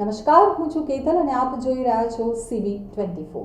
નમસ્કાર, હું છું કેતન અને આપ જોઈ રહ્યા છો સીબી ટ્વેન્ટી ફોર.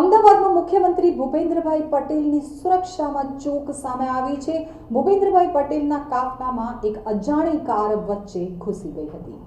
અમદાવાદમાં મુખ્યમંત્રી ભૂપેન્દ્રભાઈ પટેલની સુરક્ષામાં ચૂક સામે આવી છે. ભૂપેન્દ્રભાઈ પટેલના કાફલામાં એક અજાણી કાર વચ્ચે ઘૂસી ગઈ હતી.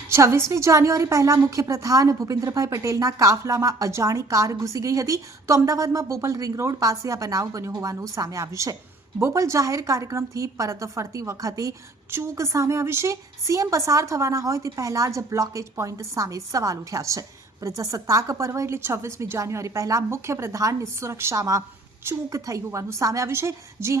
છવ્વીસમી જાન્યુઆરી પહેલા મુખ્યપ્રધાન ભૂપેન્દ્રભાઈ પટેલના કાફલામાં અજાણી કાર ઘૂસી ગઈ હતી. તો અમદાવાદમાં પોપલ રિંગ રોડ પાસે આ બનાવ બન્યો હોવાનું સામે આવ્યું છે. બોપલ જાહેર કાર્યક્રમથી પરત ફરતી વખતે ચૂક સામે આવી છે. સીએમ પસાર થવાના હોય તે પહેલા જ બ્લોકેજ પોઈન્ટ સામે સવાલ ઉઠ્યા છે. પ્રજાસત્તાક પર્વ એટલે છવ્વીસમી જાન્યુઆરી પહેલા મુખ્યપ્રધાનની સુરક્ષામાં ચૂક થઈ હોવાનું સામે આવ્યું છે. જી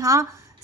હા,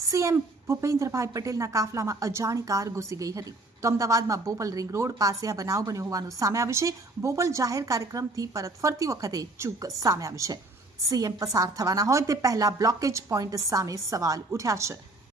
સીએમ ભૂપેન્દ્રભાઈ પટેલના કાફલામાં અજાણી કાર ઘૂસી ગઈ હતી. તો અમદાવાદમાં બોપલ રિંગ રોડ પાસે આ બનાવ બન્યો હોવાનું સામે આવ્યું છે. બોપલ જાહેર કાર્યક્રમથી પરત ફરતી વખતે ચૂક સામે આવી છે. સીએમ પસાર થવાના હોય તે પહેલા બ્લોકેજ પોઈન્ટ સામે સવાલ ઉઠ્યા છે.